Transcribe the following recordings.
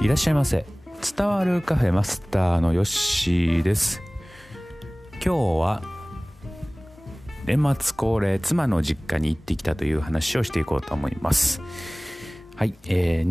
いらっしゃいませ。伝わるカフェマスターのヨッシーです。今日は年末恒例妻の実家に行ってきたという話をしていこうと思います。はい、えー、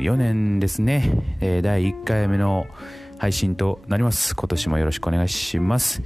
2024年ですね、えー、第1回目の配信となります。今年もよろしくお願いします。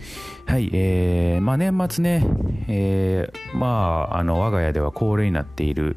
はいえー、まあ年末ね、えー、まああの我が家では恒例になっている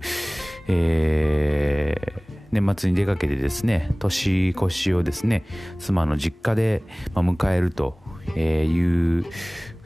えー年末に出かけてですね年越しをですね妻の実家で、迎えるという、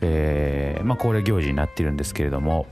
えー、まあ、恒例行事になっているんですけれども、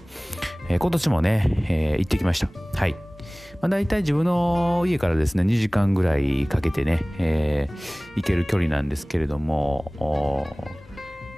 えー、今年もね、えー、行ってきました。はい、まあ、大体自分の家からですね2時間ぐらいかけてね、え行ける距離なんですけれども、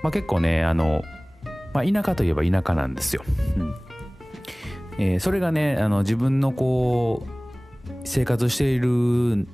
まあ、結構ねあの、ま、田舎といえば田舎なんですよ、うん。えそれがねあの自分のこう生活している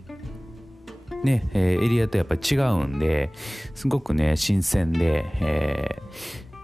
ね、えエリアとやっぱり違うんですごくね新鮮で、え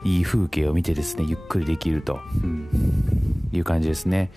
ー、いい風景を見てですねゆっくりできると、うん、いう感じですね、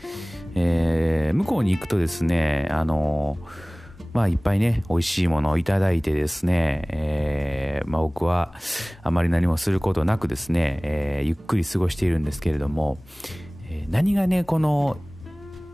えー、向こうに行くとですねあのまあいっぱいね美味しいものをいただいてですね、え、まあ、僕はあまり何もすることなくですね、えゆっくり過ごしているんですけれども、え何がねこの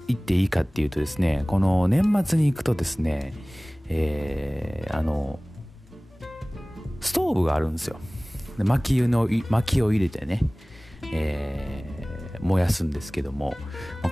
行っていいかっていうとですねこの年末に行くとですねえー、あのストーブがあるんですよ。で薪の薪を入れてね、えー、燃やすんですけども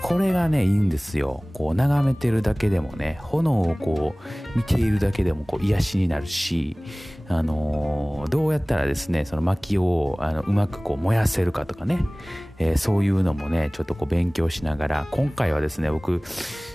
これがねいいんですよ。こう眺めてるだけでもね炎をこう見ているだけでもこう癒しになるしあの、どうやったらですねその薪をあのうまくこう燃やせるかとかね、えー、そういうのもねちょっとこう勉強しながら今回はですね僕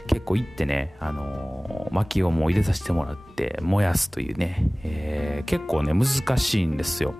結構行ってね、あの、薪をもう入れさせてもらって燃やすというね、え結構ね難しいんですよ。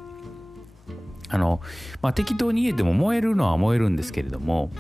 あの、まあ、適当に入れても燃えるのは燃えるんですけれども、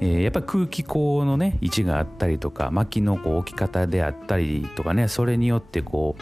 えー、やっぱり空気口のね位置があったりとか薪のこう置き方であったりとかねそれによってこ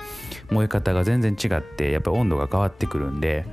う燃え方が全然違ってやっぱり温度が変わってくるんで、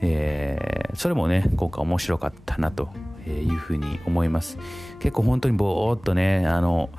えー、それもね今回面白かったなというふうに思います。結構本当にぼーっとねあの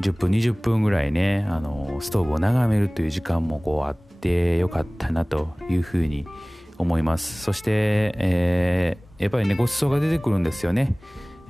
10分20分ぐらいねあのストーブを眺めるという時間もこうあってよかったなというふうに思います思います。そして、えー、やっぱりねごちそうが出てくるんですよね。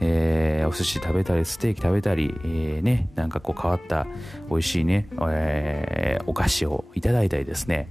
えー、お寿司食べたりステーキ食べたり、えー、ね、なんかこう変わった美味しいね、えー、お菓子をいただいたりですね、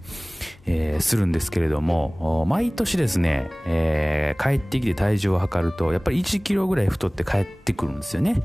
えー、するんですけれども毎年ですね、えー、帰ってきて体重を測るとやっぱり1キロぐらい太って帰ってくるんですよね。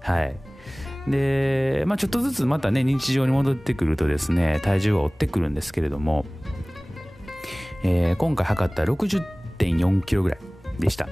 はい。で、まあ、ちょっとずつまたね日常に戻ってくるとですね体重は追ってくるんですけれども、えー、今回測った60.4キロぐらいでした。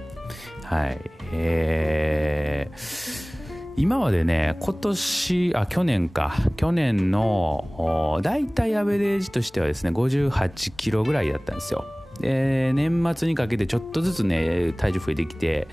はい。えー、今までね今年あ去年か。去年の大体アベレージとしてはですね58キロぐらいだったんですよ。で年末にかけてちょっとずつね体重増えてきて、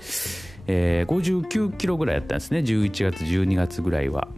えー、59キロぐらいだったんですね。11月12月ぐらいは。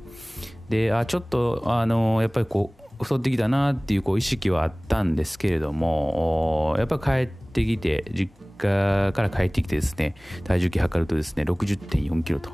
であちょっとあのー、やっぱりこう太ってきたなっていうこう意識はあったんですけれどもやっぱ帰ってきて実家から帰ってきてですね体重計測るとですね60.4キロと、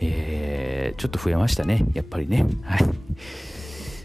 えー、ちょっと増えましたねやっぱりね。はい。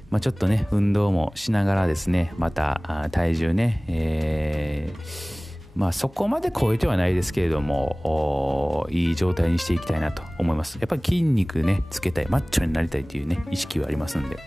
まあ、ちょっとね運動もしながらですねまた体重ね、えー、まあそこまで超えてはないですけれどもいい状態にしていきたいなと思います。やっぱり筋肉ねつけたいマッチョになりたいというね意識はありますんで。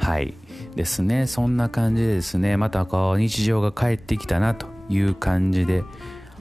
はいですねそんな感じでですねまたこう日常が帰ってきたなという感じで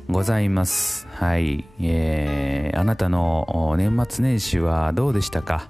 ございます。はい。えー、あなたの年末年始はどうでしたか？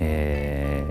え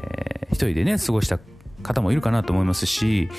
ー、一人でね、過ごした方もいるかなと思いますし、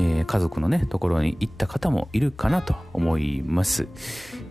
えー、家族のね、ところに行った方もいるかなと思います。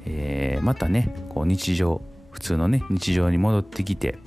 えー、またね、こう日常、普通のね、日常に戻ってきて、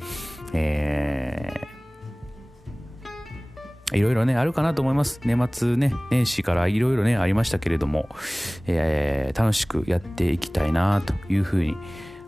えいろいろね、あるかなと思います。年末ね、年始からいろいろね、ありましたけれども、えー、楽しくやっていきたいなというふうに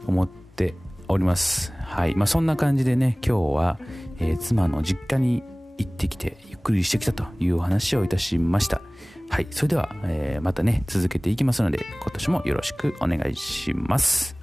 思っております。はい。まあ、そんな感じでね、今日は、えー、妻の実家に行ってきて、ゆっくりしてきたというお話をいたしました。はい。それでは、えー、またね、続けていきますので、今年もよろしくお願いします。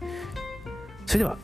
それでは、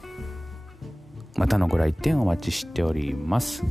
またのご来店お待ちしております。